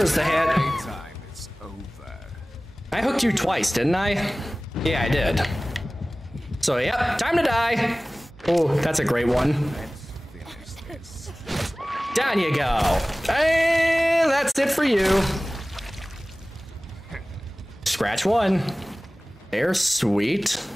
There's the hit. Time is over. I hooked you twice, didn't I? Yeah, I did. So, yep, time to die. Oh, that's a great one. Down you go. And that's it for you. Scratch one. They're sweet.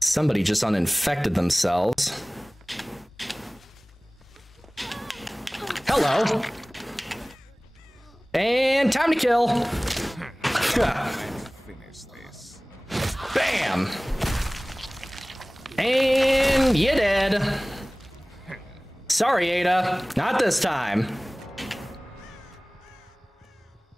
Somebody just uninfected themselves. Hello. And time to kill. Bam. And you dead. Sorry, Ada. Not this time.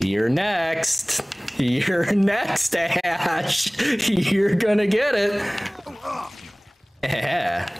You're next. You're next, Ash. You're gonna get it.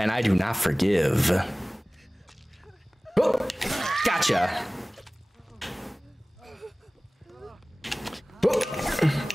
And I do not forgive. Gotcha.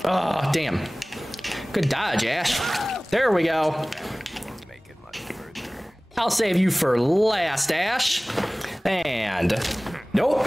Oh, damn. Good dodge, Ash. There we go. I'll save you for last, Ash. And nope.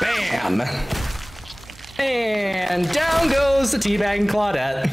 Bam. And down goes the teabagging Claudette.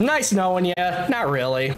Nice knowing you. Not really.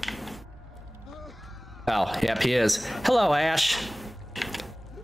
Oh, yep, he is. Hello, Ash.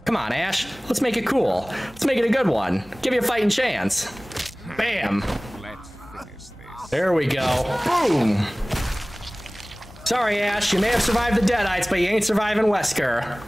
Come on, Ash. Let's make it cool. Let's make it a good one. Give you a fighting chance. Bam. There we go. Boom. Sorry, Ash. You may have survived the Deadites, but you ain't surviving Wesker.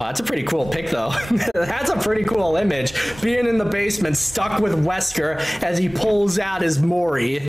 Oh, that's a pretty cool pic, though. that's a pretty cool image. Being in the basement, stuck with Wesker as he pulls out his Mori.